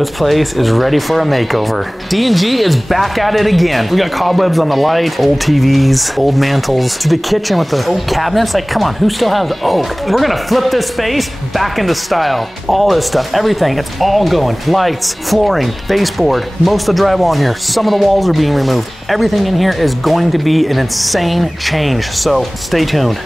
This place is ready for a makeover. D&G is back at it again. We got cobwebs on the light, old TVs, old mantles, to the kitchen with the oak cabinets. Like, come on, who still has oak? We're gonna flip this space back into style. All this stuff, everything, it's all going. Lights, flooring, baseboard, most of the drywall in here. Some of the walls are being removed. Everything in here is going to be an insane change, so stay tuned.